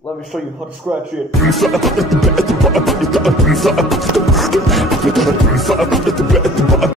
Let me show you how to scratch it.